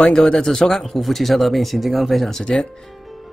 欢迎各位再次收看胡夫汽车的变形金刚分享时间，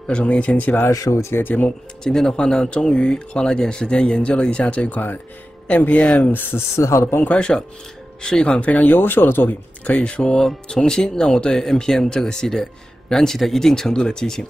这是我们一千七百二十五期的节目。今天的话呢，终于花了一点时间研究了一下这款 MPM 十四号的 Bone Crusher，是一款非常优秀的作品，可以说重新让我对 MPM 这个系列燃起了一定程度的激情。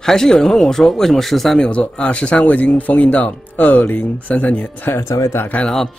还是有人问我说，为什么十三没有做啊？十三我已经封印到二零三三年才才会打开了啊。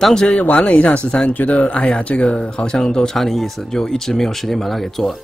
当时玩了一下十三，觉得哎呀，这个好像都差点意思，就一直没有时间把它给做了。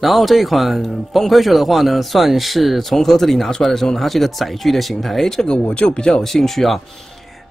然后这一款崩溃雪的话呢，算是从盒子里拿出来的时候呢，它是一个载具的形态，哎，这个我就比较有兴趣啊。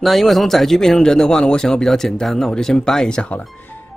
那因为从载具变成人的话呢，我想要比较简单，那我就先掰一下好了。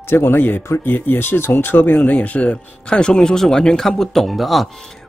结果呢，也不也也是从车变成人，也是看说明书是完全看不懂的啊。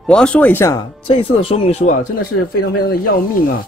我要说一下，这一次的说明书啊，真的是非常非常的要命啊，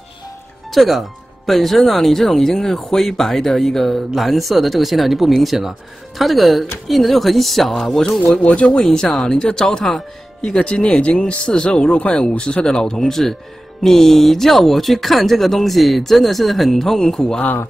这个。本身啊，你这种已经是灰白的一个蓝色的这个线条已经不明显了，它这个印的就很小啊。我说我我就问一下啊，你这糟蹋一个今年已经四舍五入快五十岁的老同志，你叫我去看这个东西，真的是很痛苦啊。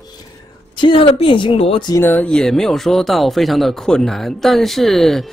其实它的变形逻辑呢，也没有说到非常的困难，但是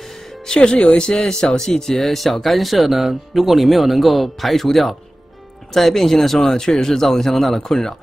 确实有一些小细节、小干涉呢，如果你没有能够排除掉。在变形的时候呢，确实是造成相当大的困扰。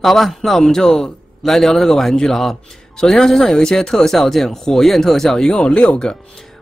好吧，那我们就来聊聊这个玩具了啊。首先，它身上有一些特效件，火焰特效，一共有六个。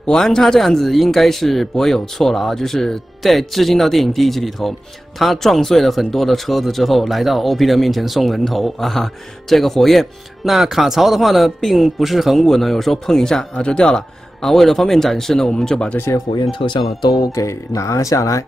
我按它这样子，应该是不会有错了啊。就是在致敬到电影第一集里头，他撞碎了很多的车子之后，来到 OP 的面前送人头啊。哈，这个火焰，那卡槽的话呢，并不是很稳呢，有时候碰一下啊就掉了啊。为了方便展示呢，我们就把这些火焰特效呢都给拿下来。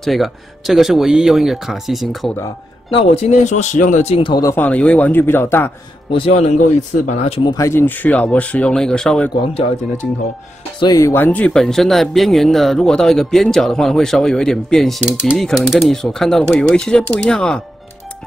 这个这个是唯一用一个卡西型扣的啊。那我今天所使用的镜头的话呢，因为玩具比较大，我希望能够一次把它全部拍进去啊。我使用了一个稍微广角一点的镜头，所以玩具本身在边缘的，如果到一个边角的话呢，会稍微有一点变形，比例可能跟你所看到的会有一些些不一样啊。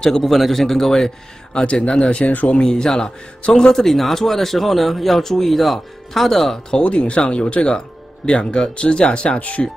这个部分呢，就先跟各位啊简单的先说明一下了。从盒子里拿出来的时候呢，要注意到它的头顶上有这个两个支架下去。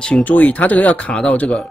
请注意，它这个要卡到这个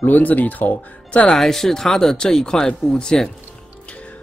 轮子里头。再来是它的这一块部件，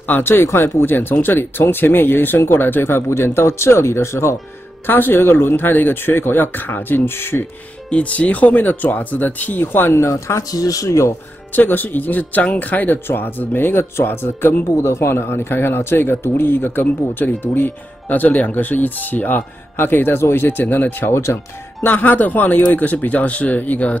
啊，这一块部件从这里从前面延伸过来这一块部件到这里的时候，它是有一个轮胎的一个缺口要卡进去，以及后面的爪子的替换呢，它其实是有这个是已经是张开的爪子，每一个爪子根部的话呢，啊，你可以看到这个独立一个根部，这里独立，那这两个是一起啊，它可以再做一些简单的调整。那它的话呢，有一个是比较是一个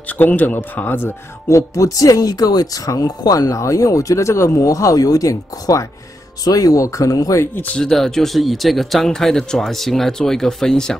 工整的耙子，我不建议各位常换了啊，因为我觉得这个磨耗有点快，所以我可能会一直的就是以这个张开的爪型来做一个分享。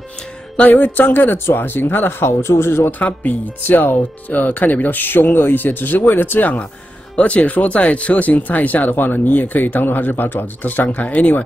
那因为张开的爪型，它的好处是说它比较呃看起来比较凶恶一些，只是为了这样啊，而且说在车型在下的话呢，你也可以当做它是把爪子都张开。Anyway，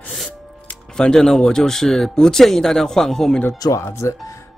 反正呢，我就是不建议大家换后面的爪子。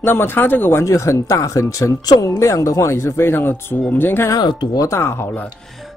那么它这个玩具很大很沉，重量的话也是非常的足。我们先看它有多大好了，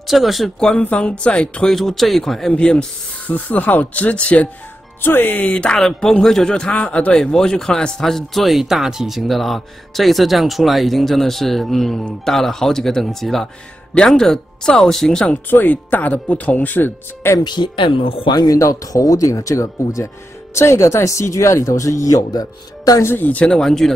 这个是官方在推出这一款 MPM 十四号之前最大的崩溃球，就是它啊，对，Voyage Class 它是最大体型的了啊。这一次这样出来已经真的是嗯大了好几个等级了。两者造型上最大的不同是 MPM 还原到头顶的这个部件。这个在 CGI 里头是有的，但是以前的玩具呢，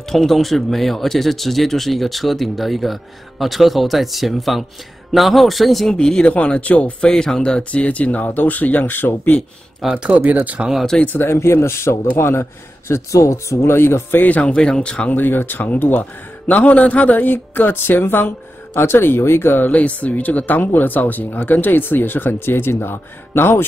通通是没有，而且是直接就是一个车顶的一个啊车头在前方，然后身形比例的话呢，就非常的接近啊，都是一样，手臂啊特别的长啊，这一次的 MPM 的手的话呢，是做足了一个非常非常长的一个长度啊，然后呢，它的一个前方啊，这里有一个类似于这个裆部的造型啊，跟这一次也是很接近的啊，然后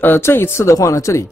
呃这一次的话呢，这里。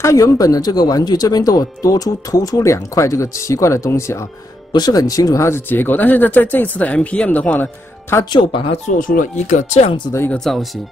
它原本的这个玩具这边都有多出突出两块这个奇怪的东西啊，不是很清楚它的结构，但是在在这一次的 MPM 的话呢，它就把它做出了一个这样子的一个造型，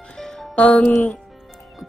嗯，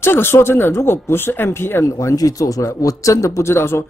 这个说真的，如果不是 MPM 玩具做出来，我真的不知道说，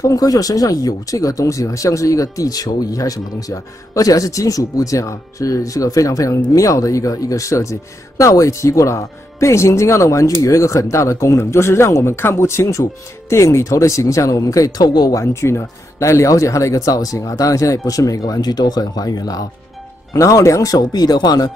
崩溃就身上有这个东西啊，像是一个地球仪还是什么东西啊，而且还是金属部件啊，是是个非常非常妙的一个一个设计。那我也提过了啊。变形金刚的玩具有一个很大的功能，就是让我们看不清楚电影里头的形象呢。我们可以透过玩具呢来了解它的一个造型啊。当然，现在也不是每个玩具都很还原了啊。然后两手臂的话呢，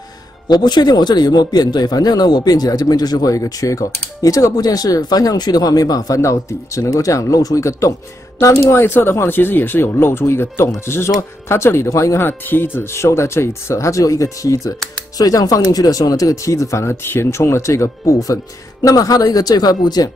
我不确定我这里有没有变对，反正呢，我变起来这边就是会有一个缺口。你这个部件是翻上去的话，没有办法翻到底，只能够这样露出一个洞。那另外一侧的话呢，其实也是有露出一个洞的，只是说它这里的话，因为它的梯子收在这一侧，它只有一个梯子，所以这样放进去的时候呢，这个梯子反而填充了这个部分。那么它的一个这块部件，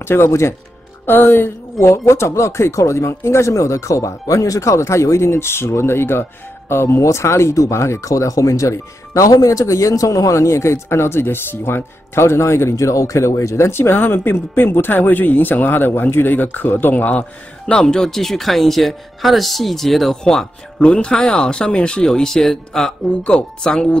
这块部件，呃，我我找不到可以扣的地方，应该是没有的扣吧，完全是靠着它有一点点齿轮的一个。呃，摩擦力度把它给扣在后面这里，然后后面的这个烟囱的话呢，你也可以按照自己的喜欢调整到一个你觉得 OK 的位置，但基本上他们并不并不太会去影响到它的玩具的一个可动了啊。那我们就继续看一些它的细节的话，轮胎啊上面是有一些啊污垢、脏污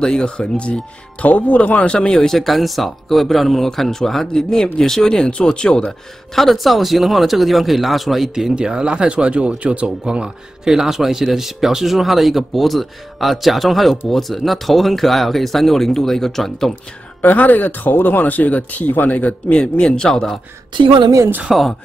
的一个痕迹，头部的话呢上面有一些干扫，各位不知道能不能够看得出来，它里面也是有点做旧的。它的造型的话呢，这个地方可以拉出来一点点啊，拉太出来就就走光了，可以拉出来一些的，表示说它的一个。脖子啊，假装它有脖子，那头很可爱啊，可以三六零度的一个转动，而它的一个头的话呢，是一个替换的一个面面罩的啊，替换的面罩，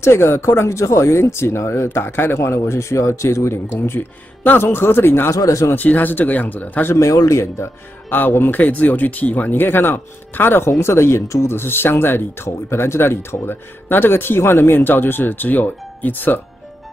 这个扣上去之后有点紧啊，打开的话呢，我是需要借助一点工具。那从盒子里拿出来的时候呢，其实它是这个样子的，它是没有脸的啊，我们可以自由去替换。你可以看到它的红色的眼珠子是镶在里头，本来就在里头的。那这个替换的面罩就是只有一侧。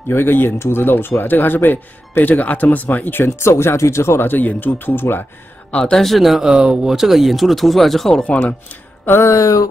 有一个眼珠子露出来，这个还是被被这个 Atmos 一拳揍下去之后呢，这眼珠凸出来，啊，但是呢，呃，我这个眼珠子凸出来之后的话呢，呃，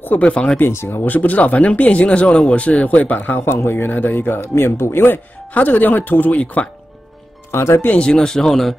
会不会妨碍变形啊？我是不知道，反正变形的时候呢，我是会把它换回原来的一个面部，因为它这个地方会突出一块，啊，在变形的时候呢，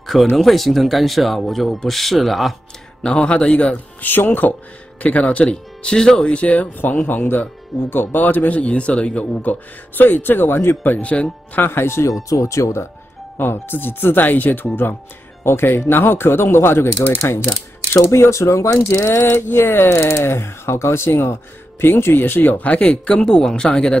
可能会形成干涉啊，我就不试了啊。然后它的一个胸口可以看到这里，其实都有一些黄黄的。污垢，包括这边是银色的一个污垢，所以这个玩具本身它还是有做旧的，哦，自己自带一些涂装，OK，然后可动的话就给各位看一下，手臂有齿轮关节，耶，好高兴哦，平举也是有，还可以根部往上还可以再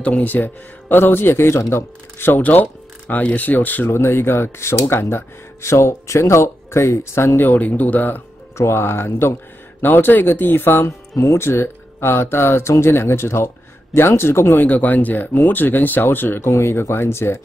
动一些，二头肌也可以转动，手肘啊也是有齿轮的一个手感的，手拳头可以三六零度的转动，然后这个地方拇指。啊的中间两个指头，两指共用一个关节，拇指跟小指共用一个关节，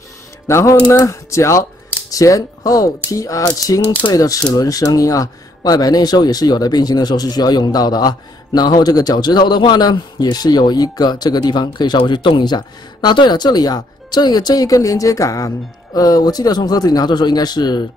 然后呢，脚前后踢啊，清脆的齿轮声音啊，外摆内收也是有的，变形的时候是需要用到的啊。然后这个脚趾头的话呢，也是有一个这个地方可以稍微去动一下。那对了，这里啊，这个这一根连接杆，呃，我记得从盒子里拿出的时候应该是。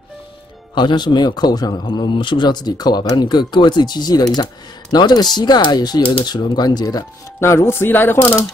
好像是没有扣上的，我们我们是不是要自己扣啊？反正你各各位自己记得一下。然后这个膝盖啊也是有一个齿轮关节的。那如此一来的话呢，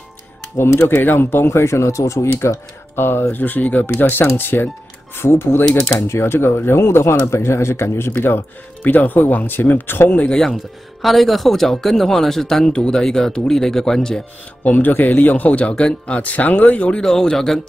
我们就可以让 Bone Crusher 呢做出一个呃，就是一个比较向前浮仆的一个感觉啊。这个人物的话呢，本身还是感觉是比较比较会往前面冲的一个样子。它的一个后脚跟的话呢，是单独的一个独立的一个关节，我们就可以利用后脚跟啊，强而有力的后脚跟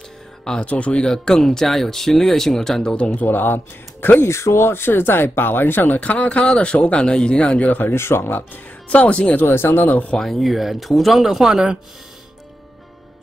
啊，做出一个更加有侵略性的战斗动作了啊。可以说是在把玩上的咔啦咔啦的手感呢，已经让人觉得很爽了。造型也做的相当的还原。涂装的话呢，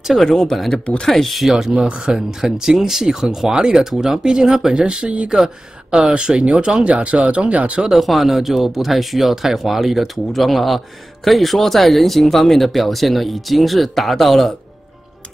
这个人物本来就不太需要什么很很精细、很华丽的涂装，毕竟它本身是一个呃水牛装甲车。装甲车的话呢，就不太需要太华丽的涂装了啊。可以说在人形方面的表现呢，已经是达到了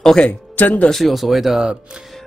OK，真的是有所谓的。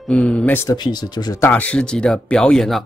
嗯，masterpiece 就是大师级的表演了。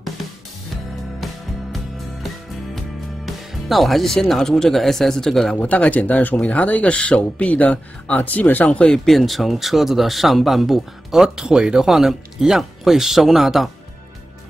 那我还是先拿出这个 SS 这个来，我大概简单的说明一下，它的一个手臂呢，啊，基本上会变成车子的上半部，而腿的话呢，一样会收纳到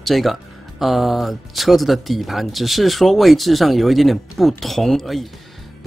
这个呃车子的底盘，只是说位置上有一点点不同而已。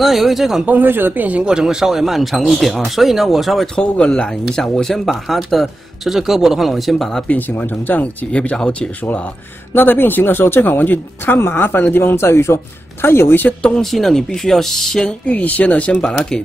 那由于这款崩飞雪的变形过程会稍微漫长一点啊，所以呢，我稍微偷个懒一下，我先把它的这只胳膊的话呢，我先把它变形完成，这样也比较好解说了啊。那在变形的时候，这款玩具它麻烦的地方在于说，它有一些东西呢，你必须要先预先的先把它给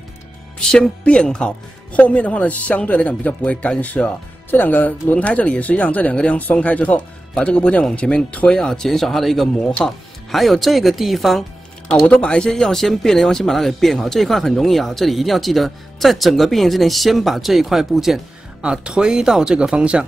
先变好，后面的话呢，相对来讲比较不会干涉啊。这两个轮胎这里也是一样，这两个地方松开之后，把这个部件往前面推啊，减少它的一个磨耗，还有这个地方。啊，我都把一些要先变的地方先把它给变好，这一块很容易啊。这里一定要记得，在整个变形之前，先把这一块部件啊推到这个方向，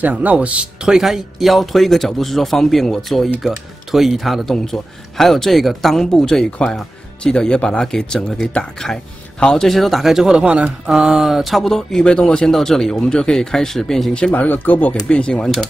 这样。那我推开腰推一个角度是说方便我做一个推移它的动作。还有这个裆部这一块啊，记得也把它给整个给打开。好，这些都打开之后的话呢，呃，差不多预备动作先到这里，我们就可以开始变形。先把这个胳膊给变形完成。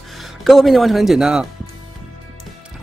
胳膊变形完成很简单啊。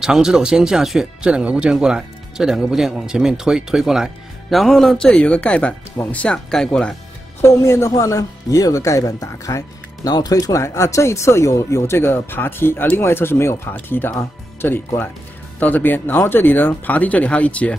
长直斗先下去，这两个部件过来，这两个部件往前面推推过来，然后呢，这里有个盖板往下盖过来，后面的话呢也有个盖板打开，然后推出来啊，这一侧有有这个爬梯啊，另外一侧是没有爬梯的啊，这里过来到这边，然后这里呢爬梯这里还有一节，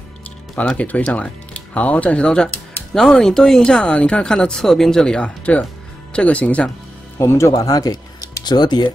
把它给推上来，好，暂时到这，然后你对应一下啊，你看看到侧边这里啊，这这个形象，我们就把它给折叠。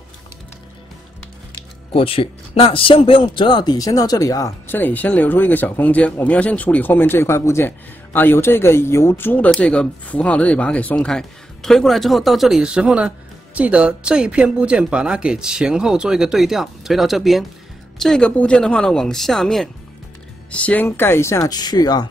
过去，那先不用折到底，先到这里啊，这里先留出一个小空间，我们要先处理后面这一块部件，啊，有这个油珠的这个符号，这里把它给松开，推过来之后，到这里的时候呢，记得这一片部件把它给前后做一个对调，推到这边，这个部件的话呢，往下面先盖下去啊，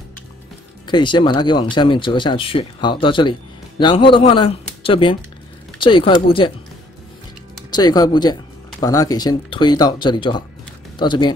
可以先把它给往下面折下去，好，到这里，然后的话呢，这边这一块部件，这一块部件。把它给先推到这里就好，到这边，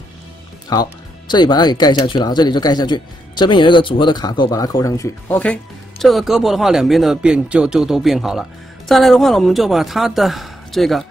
好，这里把它给盖下去了啊，这里就盖下去，这边有一个组合的卡扣，把它扣上去，OK，这个胳膊的话，两边的变就就都变好了。再来的话呢，我们就把它的这个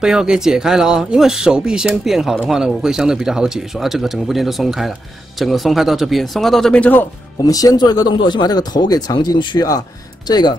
背后给解开了啊，因为手臂先变好的话呢，我会相对比较好解说。啊，这个整个部件都松开了，整个松开到这边，松开到这边之后，我们先做一个动作，先把这个头给藏进去啊，这个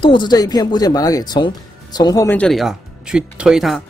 肚子这一片部件把它给从从后面这里啊去推它。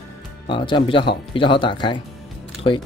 啊，这样比较好，比较好打开，推，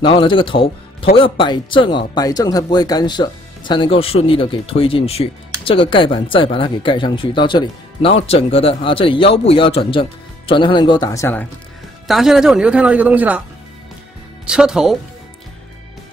然后呢，这个头头要摆正啊，摆正才不会干涉，才能够顺利的给推进去。这个盖板再把它给盖上去到这里，然后整个的啊，这里腰部也要转正，转正才能够打下来。打下来之后，你就看到一个东西了，车头、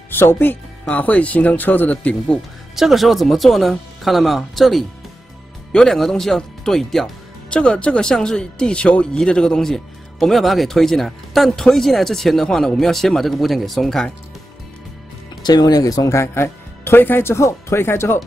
手臂啊，会形成车子的顶部。这个时候怎么做呢？看到没有？这里有两个东西要对调，这个这个像是地球仪的这个东西。我们要把它给推进来，但推进来之前的话呢，我们要先把这个部件给松开，这边部件给松开，哎，推开之后，推开之后，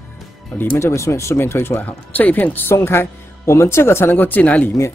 里面这边顺顺便推出来好了，这一片松开，我们这个才能够进来里面，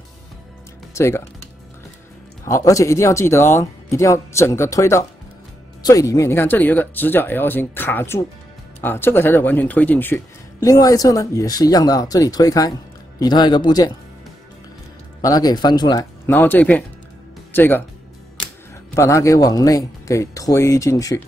这个好，而且一定要记得哦，一定要整个推到最里面，你看这里有个直角 L 型卡住，啊，这个才是完全推进去。另外一侧呢也是一样的啊，这里推开，里头还有一个部件，把它给翻出来。然后这片，这个，把它给往内给推进去。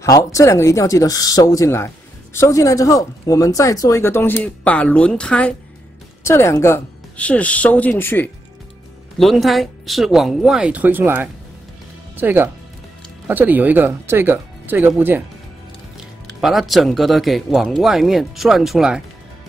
好，这两个一定要记得收进来。收进来之后，我们再做一个东西，把轮胎这两个是收进去，轮胎是往外推出来。这个，它这里有一个这个这个部件，把它整个的给往外面转出来。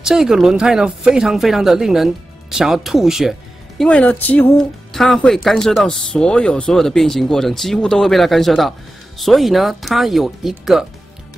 这个轮胎呢，非常非常的令人想要吐血，因为呢，几乎。它会干涉到所有所有的变形过程，几乎都会被它干涉到，所以呢，它有一个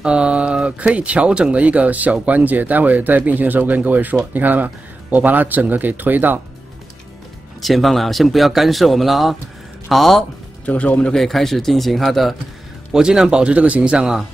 呃可以调整的一个小关节，待会在变形的时候跟各位说，你看到没有？我把它整个给推到前方来啊，先不要干涉我们了啊。好，这个时候我们就可以开始进行它的，我尽量保持这个形象啊，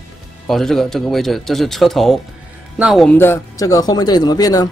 保持这个这个位置，这是车头。那我们的这个后面这里怎么变呢？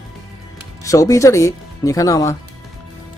手臂这里你看到吗？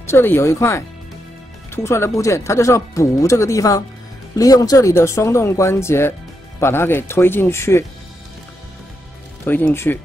这里有一块。凸出来的部件，它就是要补这个地方，利用这里的双动关节，把它给推进去，推进去。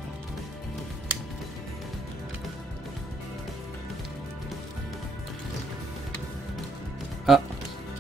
啊，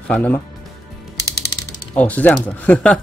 反了吗？哦，是这样子，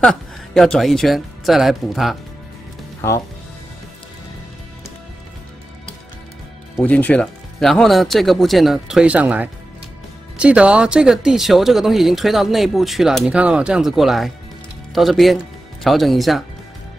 要转一圈再来补它。好，补进去了。然后呢，这个部件呢推上来。记得哦，这个地球这个东西已经推到内部去了，你看到吗？这样子过来，到这边调整一下，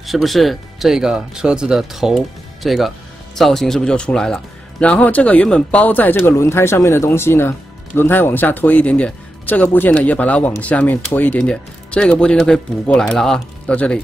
是不是这个车子的头这个造型是不是就出来了？然后这个原本包在这个轮胎上面的东西呢，轮胎往下推一点点，这个部件呢也把它往下面推一点点，这个部件就可以补过来了啊。到这里，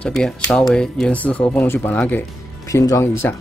这边稍微严丝合缝的去把它给拼装一下，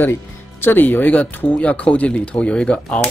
这里。这里有一个凸要扣进里头，有一个凹，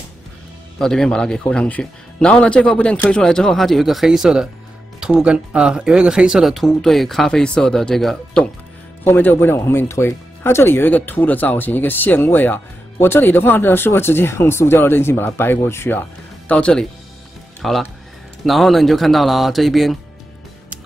到这边把它给扣上去。然后呢，这块部件推出来之后，它就有一个黑色的凸跟啊，有一个黑色的凸对咖啡色的这个洞。后面这个部件往后面推，它这里有一个凸的造型，一个线位啊。我这里的话呢，是不是直接用塑胶的韧性把它掰过去啊。到这里好了，然后呢，你就看到了啊，这一边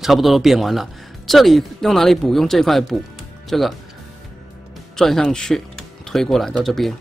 差不多都变完了。这里用哪里补？用这块补，这个转上去。推过来到这边，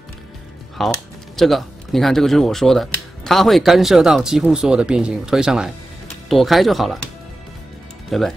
好，这个你看，这个就是我说的，它会干涉到几乎所有的变形，推上来，躲开就好了，对不对？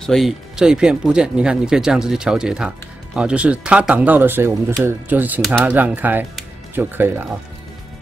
所以这一片部件，你看，你可以这样子去调节它，啊，就是它挡到了谁，我们就是就是请它让开就可以了啊。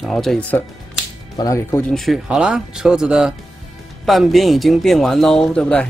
然后这一侧把它给扣进去，好啦，车子的半边已经变完喽，对不对？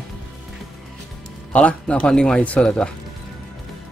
好了，那换另外一侧了，对吧？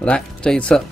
来这一侧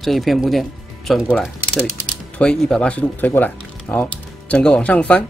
这一片部件转过来，这里推一百八十度推过来，好整个往上翻，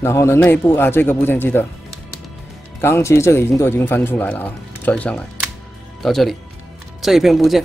然后呢内部啊这个部件记得。刚刚其实这个已经都已经翻出来了啊，转上来，到这里，这一片部件，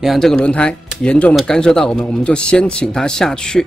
你看这个轮胎严重的干涉到我们，我们就先请它下去，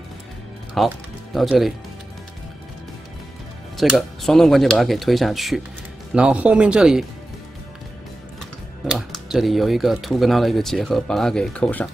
好，到这里，这个双动关节把它给推下去，然后后面这里，对吧？这里有一个凸跟它的一个结合，把它给扣上，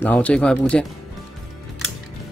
然后这块部件。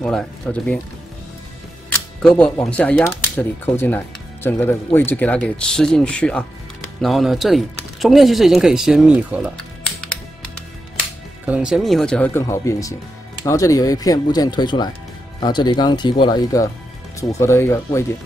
过来到这边，胳膊往下压，这里扣进来，整个的位置给它给吃进去啊。然后呢，这里中间其实已经可以先密合了，可能先密合起来会更好变形。然后这里有一片部件推出来，啊，这里刚刚提过了一个组合的一个位点，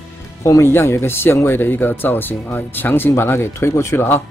后面一样有一个限位的一个造型啊，强行把它给推过去了啊。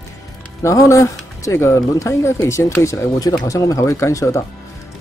然后呢，这个轮胎应该可以先推起来，我觉得好像后面还会干涉到，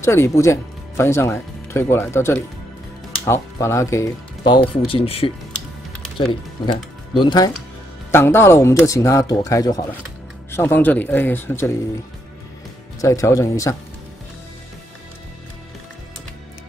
这里部件翻上来。推过来到这里，好，把它给包覆进去。这里你看轮胎挡到了，我们就请它躲开就好了。上方这里，哎，这里再调整一下。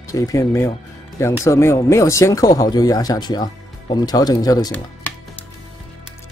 这一片没有，两侧没有，没有先扣好就压下去啊。我们调整一下就行了。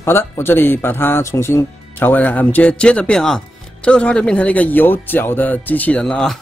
好的，我这里把它重新调回来，我们接接着变啊。这个时候就变成了一个有脚的机器人了啊！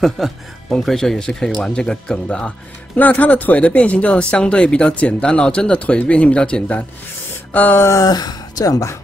崩溃者也是可以玩这个梗的啊。那它的腿的变形就相对比较简单了，真的腿变形比较简单。呃，这样吧，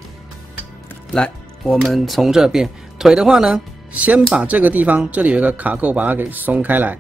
来，我们从这边腿的话呢，先把这个地方这里有一个卡扣，把它给松开来。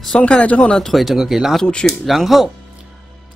松开来之后呢，腿整个给拉出去，然后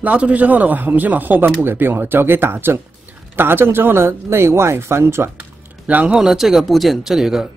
拉出去之后呢，我们先把后半部给变好，脚给打正，打正之后呢，内外翻转。然后呢，这个部件这里有个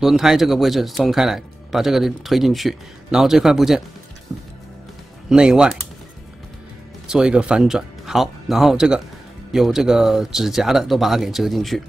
轮胎，这个位置松开来，把这个推进去，然后这块部件内外做一个翻转，好，然后这个有这个指甲的都把它给折进去，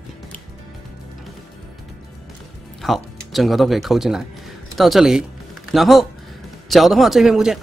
好，整个都给扣进来，到这里，然后脚的话，这片部件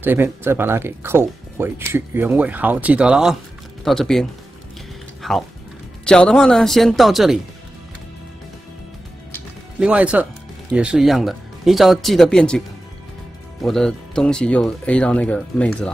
这边再把它给扣回去原位，好，记得了啊，到这边，好。脚的话呢，先到这里。另外一侧也是一样的，你只要记得变紧。我的东西又 A 到那个妹子了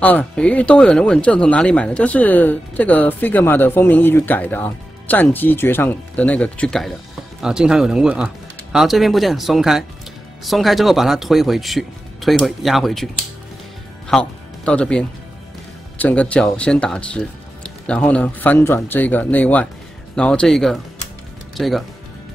啊！啊，诶，都会有人问，这从哪里买的？这是这个 Figma 的风鸣翼去改的啊，战机绝唱的那个去改的啊。经常有人问啊。好，这边部件松开，松开之后把它推回去，推回压回去。好，到这边，整个脚先打直。然后呢，翻转这个内外，然后这个这个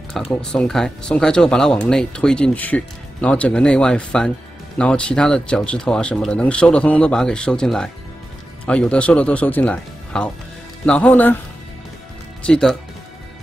卡扣松开，松开之后把它往内推进去，然后整个内外翻，然后其他的脚趾头啊什么的能收的通通都把它给收进来，啊，有的收的都收进来。好，然后呢，记得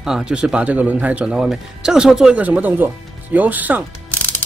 啊，就是把这个轮胎转到外面。这个时候做一个什么动作？由上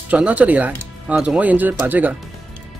转到这里来啊。总而言之，把这个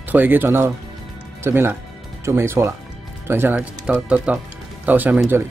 腿给转到这边来就没错了。转下来到到到。到下面这里，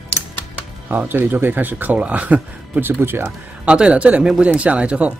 好，这里就可以开始扣了啊！不知不觉啊啊！对了，这两片部件下来之后，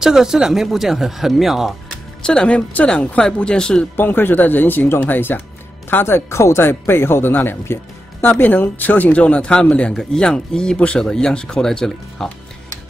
这个这两片部件很很妙啊！这两片这两块部件是崩溃时在人形状态下，它在扣在背后的那两片，那变成车型之后呢，它们两个一样依依不舍的，一样是扣在这里。好，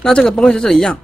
那这个崩溃时这里一样，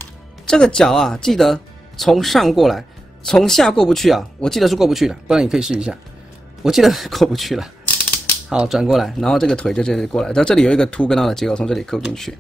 这个脚啊，记得从上过来，从下过不去啊！我记得是过不去的，不然你可以试一下，我记得过不去了。好，转过来，然后这个腿就这里过来，到这里有一个凸跟凹的结构，从这里扣进去。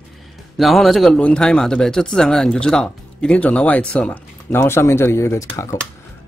然后呢，这个轮胎嘛，对不对？这自然而然你就知道，一定转到外侧嘛。然后上面这里有一个卡扣，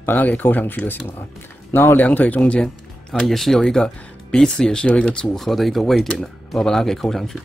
把它给扣上去就行了啊。然后两腿中间啊，也是有一个彼此也是有一个组合的一个位点的，我把它给扣上去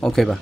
，OK 吧？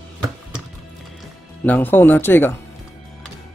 然后呢，这个，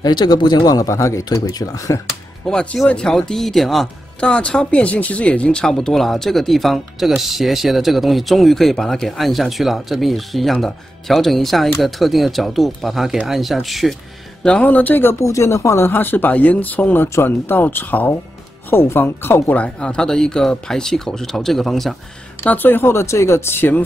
哎，这个部件忘了把它给推回去了，我把机位调低一点啊。那它变形其实也已经差不多了啊，这个地方这个斜斜的这个东西终于可以把它给按下去了，这边也是一样的，调整一下一个特定的角度，把它给按下去。然后呢，这个部件的话呢，它是把烟囱呢转到朝后方靠过来啊，它的一个排气口是朝这个方向。那最后的这个前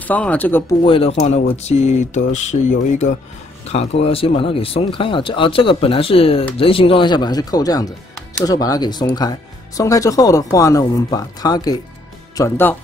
方啊，这个部位的话呢，我记得是有一个卡扣，要先把它给松开啊。这啊，这个本来是人形状态下本来是扣这样子，这时候把它给松开。松开之后的话呢，我们把它给转到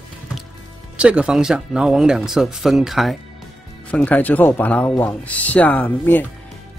这个方向，然后往两侧分开。分开之后，把它往下面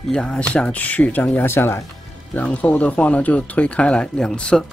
压下去，这样压下来。然后的话呢，就推开来两侧，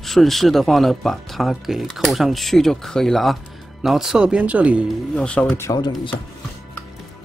顺势的话呢，把它给扣上去就可以了啊。然后侧边这里要稍微调整一下，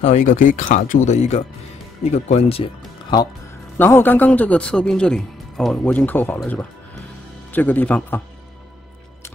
还有一个可以卡住的一个一个关节。好，然后刚刚这个侧边这里，哦，我已经扣好了是吧？这个地方啊，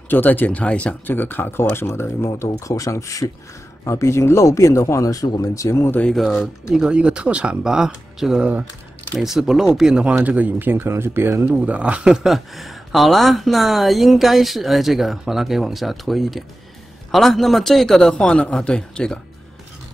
就再检查一下这个卡扣啊什么的有没有都扣上去。啊，毕竟漏便的话呢，是我们节目的一个一个一个特产吧。这个每次不漏便的话呢，这个影片可能是别人录的啊。好啦，那应该是哎，这个把它给往下推一点。好了，那么这个的话呢，啊，对，这个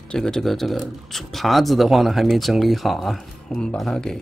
这个这个这个耙子的话呢，还没整理好啊，我们把它给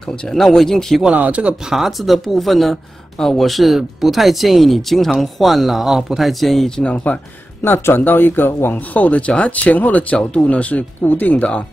扣起来。那我已经提过了啊，这个耙子的部分呢，啊，我是不太建议你经常换了啊，不太建议经常换。那转到一个往后的角，它前后的角度呢是固定的啊，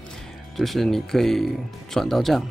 就是你可以转到这样。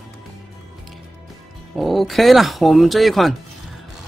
OK 了，我们这一款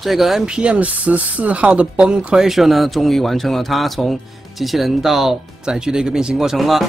这个 NPM 十四号的 Bone Crusher 呢，终于完成了它从机器人到载具的一个变形过程了。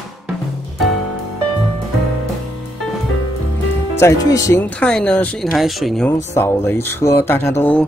载具形态呢是一台水牛扫雷车，大家都。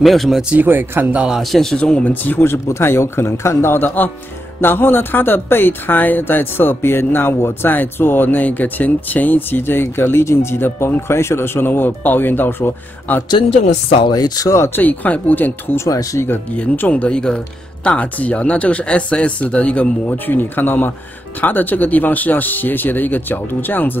没有什么机会看到了，现实中我们几乎是不太有可能看到的啊。然后呢，它的备胎在侧边。那我在做那个前前一集这个 Legion 级的 Bone Crusher 的时候呢，我有抱怨到说啊，真正的扫雷车啊这一块部件凸出来是一个严重的一个大忌啊。那这个是 SS 的一个模具，你看到吗？它的这个地方是要斜斜的一个角度这样子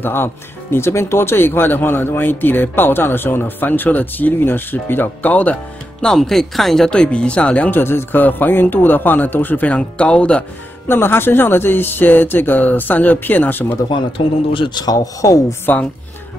的啊。你这边多这一块的话呢，万一地雷爆炸的时候呢，翻车的几率呢是比较高的。那我们可以看一下，对比一下两者这个还原度的话呢，都是非常高的。那么它身上的这一些这个散热片啊什么的话呢，通通都是朝后方。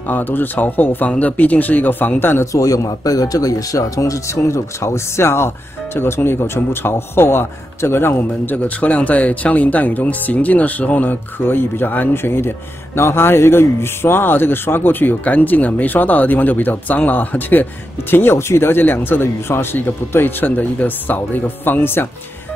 啊，都是朝后方，的毕竟是一个防弹的作用嘛。这个这个也是啊，冲是冲击口朝下啊，这个冲击口全部朝后啊，这个让我们这个车辆在枪林弹雨中行进的时候呢，可以比较安全一点。然后它还有一个雨刷啊，这个刷过去有干净的，没刷到的地方就比较脏了啊。这个挺有趣的，而且两侧的雨刷是一个不对称的一个扫的一个方向。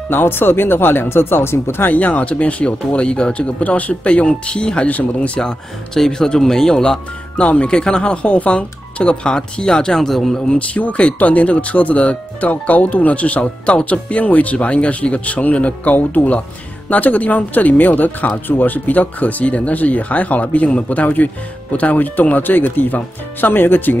然后侧边的话，两侧造型不太一样啊。这边是有多了一个这个不知道是备用梯还是什么东西啊，这一侧就没有了。那我们也可以看到它的后方这个爬梯啊，这样子，我们我们几乎可以断定这个车子的到高度呢，至少到这边为止吧，应该是一个成人的高度了。那这个地方这里没有的卡住啊，是比较可惜一点，但是也还好了，毕竟我们不太会去，不太会去动到这个地方。上面有个警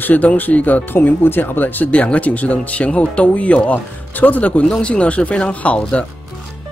示灯，是一个透明部件啊，不对，是两个警示灯，前后都有啊。车子的滚动性呢是非常好的，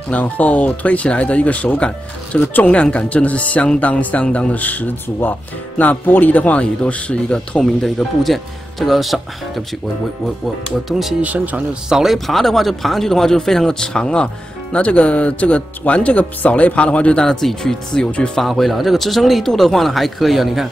然后推起来的一个手感，这个重量感真的是相当相当的十足啊。那玻璃的话也都是一个透明的一个部件。这个扫，对不起，我我我我我东西一伸长就扫雷爬的话，就爬上去的话就非常的长啊。那这个这个玩这个扫雷爬的话，就大家自己去自由去发挥了。这个支撑力度的话呢，还可以啊。你看，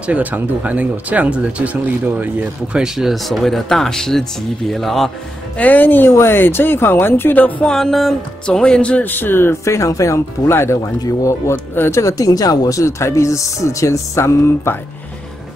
这个长度还能有这样子的支撑力度，也不愧是所谓的大师级别了啊。Anyway，这一款玩具的话呢，总而言之是非常非常不赖的玩具。我我呃，这个定价我是台币是四千三百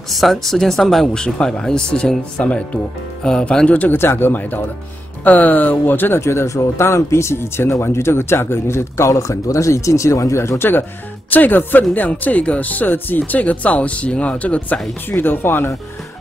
三四千三百五十块吧，还是四千三百多？呃，反正就这个价格买到的。呃，我真的觉得说，当然比起以前的玩具，这个价格已经是高了很多。但是以近期的玩具来说，这个这个分量、这个设计、这个造型啊，这个载具的话呢，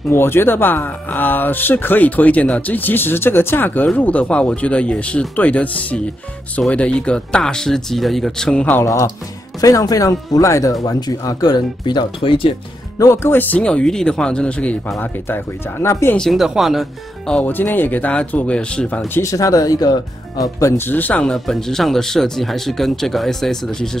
我觉得吧，啊是可以推荐的。即即使是这个价格入的话，我觉得也是对得起所谓的一个大师级的一个称号了啊，非常非常不赖的玩具啊，个人比较推荐。如果各位行有余力的话，真的是可以把它给带回家。那变形的话呢，呃，我今天也给大家做个示范。其实它的一个呃本质上呢，本质上的设计还是跟这个 SS 的其实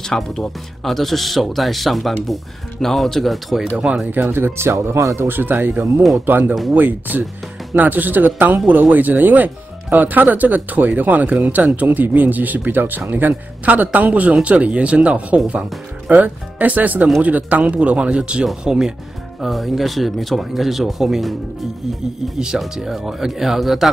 差不多啊，都是手在上半部，然后这个腿的话呢，你看这个脚的话呢，都是在一个末端的位置，那就是这个裆部的位置呢，因为。呃，它的这个腿的话呢，可能占总体面积是比较长。你看它的裆部是从这里延伸到后方，而 SS 的模具的裆部的话呢，就只有后面，呃，应该是没错吧？应该是只有后面一一一一一小节哦，呃，大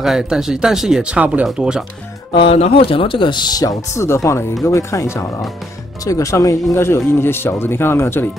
概，但是但是也差不了多少，呃，然后讲到这个小字的话呢，给各位看一下好了啊，这个上面应该是有印一些小字，你看到没有？这里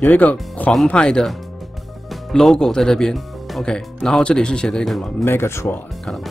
有一个狂派的 logo 在这边，OK，然后这里是写的一个什么 Megatron，看到吗？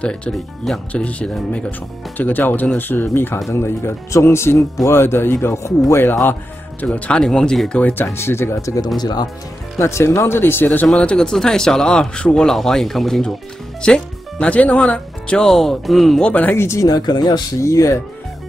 对，这里一样，这里是写的 Megatron，这个家伙真的是密卡登的一个忠心不二的一个护卫了啊！这个差点忘记给各位展示这个这个东西了啊！那前方这里写的什么呢？这个字太小了啊，恕我老花眼看不清楚。行，那今天的话呢，就嗯，我本来预计呢，可能要十一月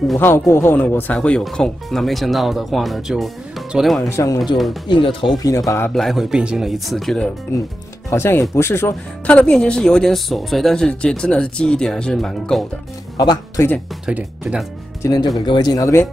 五号过后呢，我才会有空。那没想到的话呢，就昨天晚上呢，就硬着头皮呢，把它来回变形了一次，觉得嗯。好像也不是说它的变形是有一点琐碎，但是这真的是记忆点还是蛮够的，好吧？推荐推荐就这样子，今天就给各位进行到这边，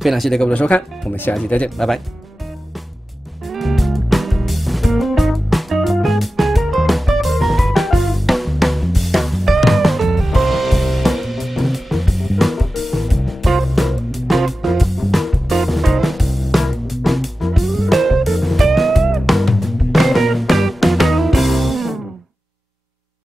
非常谢谢各位的收看，我们下期再见，拜拜。